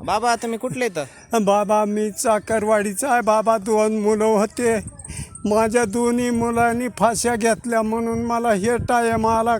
बाबा तुम्ही कुठले तर बाबा मी चाकरवाडीचा आहे. बाबा दोन मुलं होते. माझ्या दोन्ही मुलांनी फाश्या घेतल्या म्हणून मला हे टाइम आला.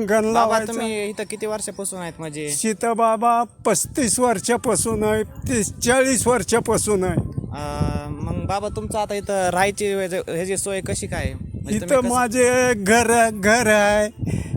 गण बाबा लावायचा. तुम्ही इथं किती वर्षापासून आहेत म्हणजे? सीताबाबा पस्तीस वर्षापासून आहे. तीस चाळीस वर्षापासून आहे. अं, मग बाबा तुमचं आता इथं राहायची वे- ह्याची सोय कशी काय? म्हणजे तुम्ही इथं कसं- माझे घर घर आहे.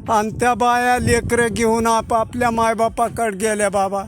आणि त्या बाया लेकरं घेऊन आपापल्या मायबापाकडे गेल्या बाबा.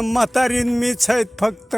म्हातारीन मीच आहेत फक्त.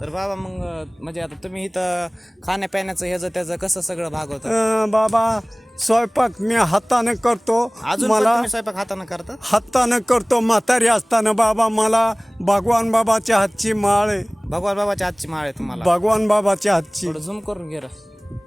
तर बाबा मग म्हणजे आता तुम्ही इथं खाण्यापिण्याचं ह्याचं त्याचं कसं सगळं भागवतं? अं, बाबा स्वयंपाक मी हाताने करतो. अजून पण मला तुम्ही स्वयंपाक हातानं करता? हाताने करतो म्हातारी असताना बाबा मला भगवान बाबाच्या हातची माळ आहे. भगवान बाबाच्या हातची माळ आहे तुम्हाला? भगवान बाबाच्या हातची. थोडं झूम करून घे रे.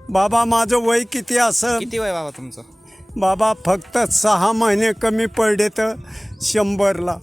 बाबा माझं वय किती असं? किती वय बाबा तुमचं? बाबा फक्त सहा महिने कमी पडले तर शंभरला.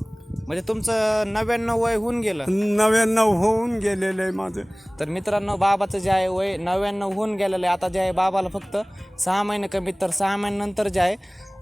म्हणजे तुमचं नव्याण्णव वय होऊन गेलं. नव्याण्णव होऊन गेलेलं आहे माझं. तर मित्रांनो बाबाचं जे आहे वय नव्याण्णव होऊन गेलेलं आहे. आता जे आहे बाबाला फक्त सहा महिने कमी तर सहा महिन्यानंतर जे आहे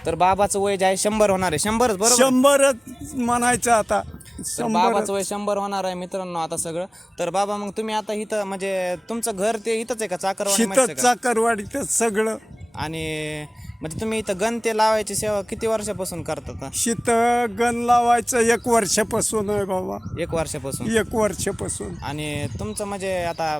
तर बाबाचं वय जे आहे शंभर होणार आहे. शंभरच बरोबर? शंभरच म्हणायचं आता. तर शंभर बाबाचं वय शंभर होणार आहे मित्रांनो आता सगळं. तर बाबा मग तुम्ही आता इथं म्हणजे तुमचं घर ते इथंच आहे का? चाकरवाडी शीतच चाकरवाडीतच सगळं. आणि म्हणजे तुम्ही इथं गण ते लावायची सेवा किती वर्षापासून करतात शीत गण लावायचं एक वर्षापासून आहे बाबा. एक वर्षापासून? एक वर्षापासून. आणि तुमचं म्हणजे आता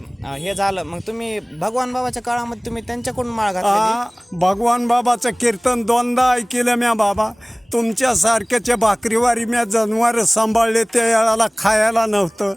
हे झालं मग तुम्ही भगवान बाबाच्या काळामध्ये तुम्ही त्यांच्याकडून माळ घातली भगवान बाबाचं कीर्तन दोनदा ऐकलं म्या बाबा. तुमच्या सारख्याच्या भाकरीवारी म्या जनावर सांभाळले त्या वेळाला खायला नव्हतं.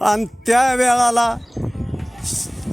आणि त्या वेळाला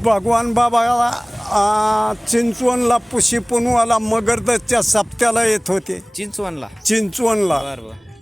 भगवान बाबाला आ, चिंचवणला पुशीपुनवाला मगरदच्या सप्त्याला येत होते. चिंचवणला? चिंचवणला.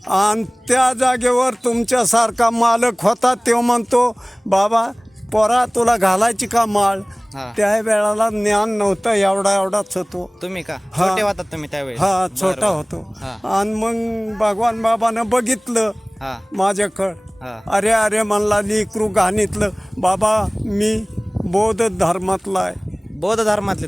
आणि त्या जागेवर तुमच्यासारखा मालक होता तो म्हणतो बाबा पोरा तुला घालायची का माळ? हा. त्या वेळाला ज्ञान नव्हतं एवढा एवढाच होतो. तुम्ही का? हा. छोटे होतात तुम्ही त्यावेळेस. हा छोटा. होतो. हा. आणि मग भगवान बाबानं बघितलं हा. माझ्याकडं. हा. अरे अरे म्हणला लिकरू घाणीतलं. बाबा मी बौद्ध धर्मातला आहे. बौद्ध धर्मातले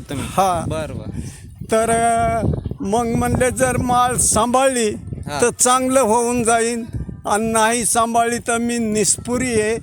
तुम्ही? हा. बर बर. तर मग म्हणले जर माळ सांभाळली. तर चांगलं होऊन जाईन. आणि नाही सांभाळली तर मी निष्पुरी. आहे.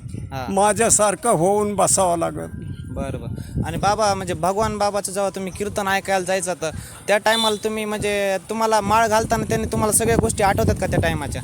माझ्यासारखं होऊन बसावं लागत बर बर. आणि बाबा म्हणजे भगवान बाबाचं जेव्हा तुम्ही कीर्तन ऐकायला जायचं तर त्या टायमाला तुम्ही म्हणजे तुम्हाला माळ घालताना त्यांनी तुम्हाला सगळ्या गोष्टी आठवतात का त्या टायमाच्या?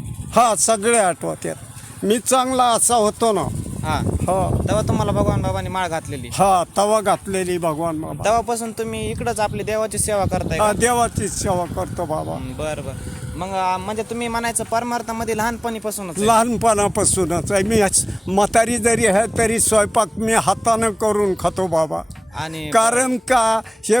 हा सगळे आठवतात. मी चांगला असा होतो ना हा. हा. तेव्हा तुम्हाला भगवान बाबांनी माळ घातलेली. हा तवा घातलेली भगवान बाबा. तेव्हापासून तुम्ही इकडंच आपली देवाची सेवा करताय? हा, देवाची सेवा करतो बाबा. बर बर. मग म्हणजे तुम्ही म्हणायचं परमार्थामध्ये लहानपणीपासूनच आहे. लहानपणापासूनच आहे. मी म्हातारी जरी आहे तरी स्वयंपाक मी हातानं करून खातो बाबा. आणि कारण का? हे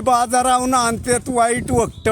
बाजाराहून आणतात वाईट वक्त.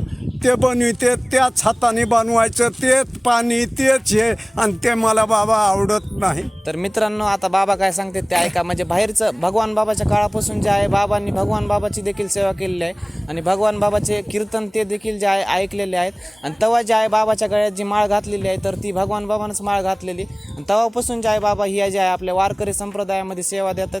ते बनविते त्याच हाताने बनवायचं तेच पाणी तेच हे आणि ते मला बाबा आवडत नाही. तर मित्रांनो आता बाबा काय सांगते ते ऐका. म्हणजे बाहेरचं भगवान बाबाच्या काळापासून जे आहे बाबांनी भगवान बाबाची देखील सेवा केलेली आहे. आणि भगवान बाबाचे कीर्तन ते देखील जे आहे ऐकलेले आहेत. आणि तेव्हा जे आहे बाबाच्या गळ्यात जी माळ घातलेली आहे तर ती भगवान बाबानंच माळ घातलेली. आणि तेव्हापासून जे आहे बाबा ही जे आहे आपल्या वारकरी संप्रदायामध्ये सेवा देतात.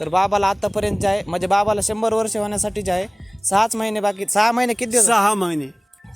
तर बाबाला आतापर्यंत जे आहे म्हणजे बाबाला शंभर वर्ष होण्यासाठी जे आहे सहाच महिने बाकी सहा महिने किती सहा महिने.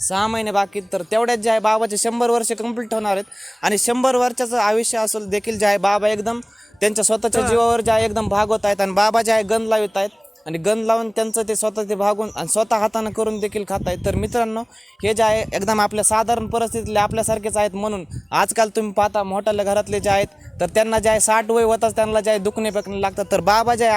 सहा महिने बाकी तर तेवढ्यात जे आहे बाबाचे शंभर वर्ष कंप्लीट होणार आहेत. आणि शंभर वर्षाचं आयुष्य असेल देखील जे आहे बाबा एकदम त्यांच्या स्वतःच्या जीवावर जे आहे एकदम भागवत आहेत आणि बाबा जे आहे गण लावत आहेत. आणि गण लावून त्यांचं ते स्वतः ते भागून आणि स्वतः हातानं करून देखील खात आहेत. तर मित्रांनो हे जे आहे एकदम आपल्या साधारण परिस्थितीतले आपल्यासारखेच आहेत म्हणून आजकाल तुम्ही पाहता मोठ्याल्या घरातले जे आहेत तर त्यांना जे आहे साठ वय होताच त्यांना जे आहे दुखणे पेकणे लागतात. तर बाबा जे आहे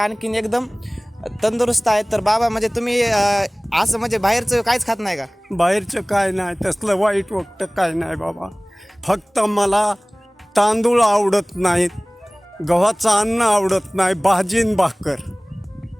आणखीन एकदम तंदुरुस्त आहेत तर बाबा म्हणजे तुम्ही अं, असं म्हणजे बाहेरचं काहीच खात नाही का बाहेरचं काय नाही तसलं वाईट वक्त काय नाही बाबा फक्त मला तांदूळ आवडत नाहीत गव्हाचं अन्न आवडत नाही भाजीन भाकर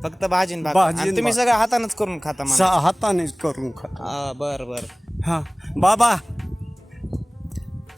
फक्त भाजीन भाकर आणि तुम्ही भाकर. सगळं हातानच करून खाता. सा हातानेच करून खातो हा, बर बर हा बाबा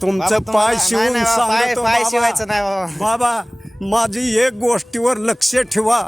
तुमचं बाबा, पाय तुम्हाला- शिवून नाही, नाही बाबा, पाय- सांगतो पाय बाबा. शिवायचं नाही बाबा. बाबा माझी एक गोष्टीवर लक्ष ठेवा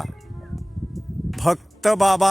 फक्त बाबा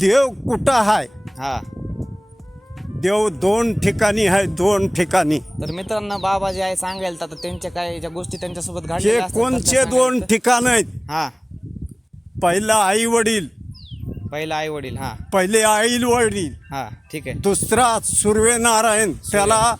देव कुठं आहे हा. देव दोन ठिकाणी आहे दोन ठिकाणी. तर मित्रांनो बाबा जे आहे सांगायला तर त्यांच्या काय ज्या गोष्टी त्यांच्यासोबत घडलेल्या असतात तर कोणचे दोन सांगायला ठिकाण आहेत? तर- हा. पहिला आई वडील. पहिला आई वडील हा. पहिले आई वडील. हा ठीक आहे. दुसरा सुर्वे नारायण त्याला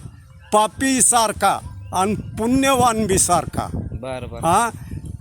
पापी सारखा आणि पुण्यवान बी सारखा. बर बर. हा?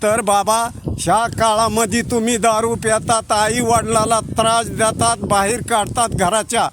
तर बाबा ह्या काळामध्ये तुम्ही दारू पितात आई वडिलाला त्रास देतात बाहेर काढतात घराच्या.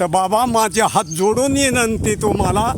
तर बाबा माझे हात जोडून विनंती तुम्हाला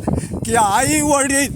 की आई वडील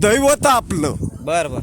दैवत आपलं. बर बर.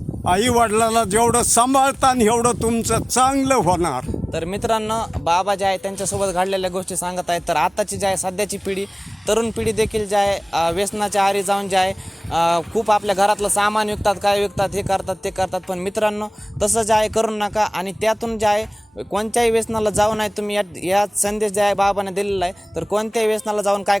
आई वडिलाला जेवढं सांभाळता एवढं तुमचं चांगलं होणार. तर मित्रांनो बाबा जे आहे त्यांच्यासोबत घडलेल्या गोष्टी सांगत आहेत. तर आताची जी आहे सध्याची पिढी तरुण पिढी देखील जे आहे व्यसनाच्या आरी जाऊन जे आहे खूप आपल्या घरातलं सामान विकतात काय विकतात हे करतात ते करतात. पण मित्रांनो तसं जे आहे करू नका आणि त्यातून जे आहे कोणत्याही व्यसनाला जाऊ नाही तुम्ही. या या संदेश जे आहे बाबाने दिलेला आहे. तर कोणत्याही व्यसनाला जाऊन काय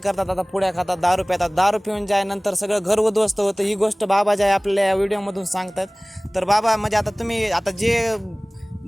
करतात आता पुड्या खातात दारू पितात दारू पिऊन जे आहे नंतर सगळं घर उद्ध्वस्त होतं. ही गोष्ट बाबा जे आहे आपल्या या व्हिडिओमधून सांगतात तर बाबा म्हणजे आता तुम्ही आता जे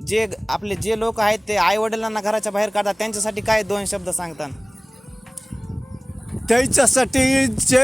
जे आपले जे लोक आहेत ते आई वडिलांना घराच्या बाहेर काढतात त्यांच्यासाठी काय दोन शब्द सांगतात त्याच्यासाठी जे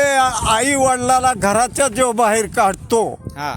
आई वडिलाला घराच्या जो बाहेर काढतो हा.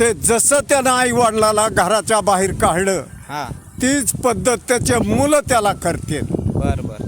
ते जसं त्यानं आई वडिलाला घराच्या बाहेर काढलं हा. तीच पद्धत त्याचे मुलं त्याला करतील. बर बर.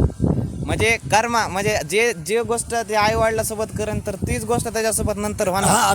म्हणजे कर्मा म्हणजे जे जे गोष्ट ते आई वडिलासोबत करेन तर तीच गोष्ट त्याच्यासोबत नंतर होणार. हा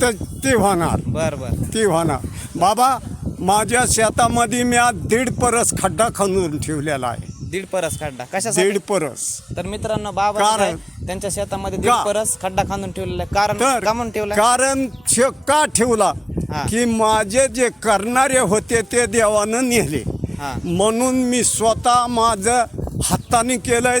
ती होणार. बर बर. ती होणार. बाबा माझ्या शेतामध्ये मी आज दीड परस खड्डा खणून ठेवलेला आहे. दीड परस खड्डा. कशासाठी? दीड परस. तर मित्रांनो बाबा कारण- आहे, त्यांच्या शेतामध्ये दीड का? परस खड्डा खांदून ठेवलेला आहे. कारण तर का म्हणून ठेवला? कारण शे- का ठेवला? हा. की माझे जे करणारे होते ते देवानं नेले. हा. म्हणून मी स्वतः माझं हाताने केलंय.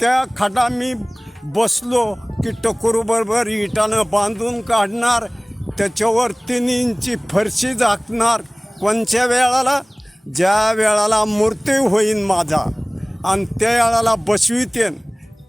त्या खडा मी बसलो की टकोरूबरोबर इटानं बांधून काढणार. त्याच्यावर तीन इंची फरशी झाकणार. कोणत्या वेळाला? ज्या वेळाला मृत्यू होईन माझा आणि त्या वेळाला बसवितेन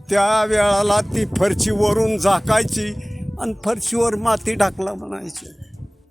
त्या वेळाला ती फरशी वरून झाकायची आणि फरशीवर माती टाकला म्हणायची.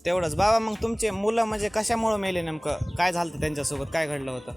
तेवढंच. बाबा मग तुमचे मुलं म्हणजे कशामुळे मेले नेमकं? काय झालं त्यांच्यासोबत? काय घडलं होतं?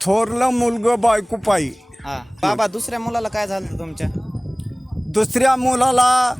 थोरलं मुलगं बायको पायी. हा. बाबा दुसऱ्या मुलाला काय झालं तुमच्या? दुसऱ्या मुलाला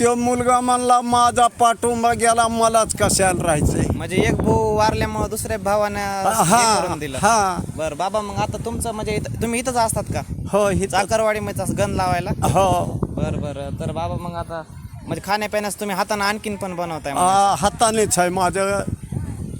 तो मुलगा म्हणला माझा पाठिंबा गेला मलाच कशाला राहायचंय? म्हणजे एक भाऊ वारल्यामुळे दुसऱ्या भावानं हे हा करून दिलं. हा. बर बाबा मग आता तुमचं म्हणजे इथं- तुम्ही इथंच असतात का? हो ही चाकरवाडी मध्ये गन लावायला? हो. बर बर. तर बाबा मग आता म्हणजे खाण्यापिण्यास तुम्ही हाताने आणखीन पण बनवताय आ, म्हणायचं. हातानेच आहे माझं.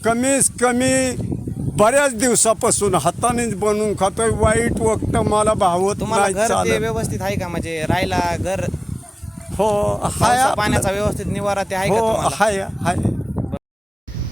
कमीत कमी बऱ्याच दिवसापासून हातानेच बनवून खातोय. वाईट वक्त मला भावत तुम्हाला नाही घर ते चालत. व्यवस्थित आहे का? म्हणजे राहायला घर हो पावसा हाय पाण्याचा व्यवस्थित निवारा ते आहे का हो तुम्हाला? हाय हाय.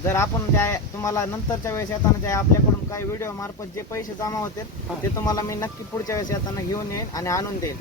जर आपण आहे तुम्हाला नंतरच्या वेळेस येताना आहे आपल्याकडून काही व्हिडिओ मार्फत जे पैसे जमा होते ते तुम्हाला मी नक्की पुढच्या वेळेस येताना घेऊन येईन आणि आणून देईन.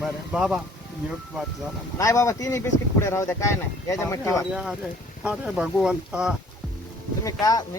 बरं. बाबा झाला नाही बाबा तिन्ही बिस्किट पुढे राहू द्या काय नाही. याच्यामध्ये ठेवा अरे अरे अरे भगवंता. तुम्ही का मी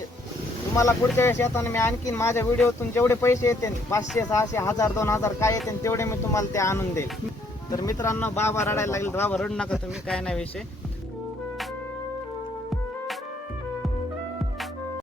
तुम्हाला पुढच्या वेळेस येताना मी आणखीन माझ्या व्हिडिओतून जेवढे पैसे येतील पाचशे सहाशे हजार दोन हजार काय येतील तेवढे मी तुम्हाला ते आणून देईल तर मित्रांनो बाबा रडायला लागेल. बाबा रडू नका तुम्ही काय नाही विषय.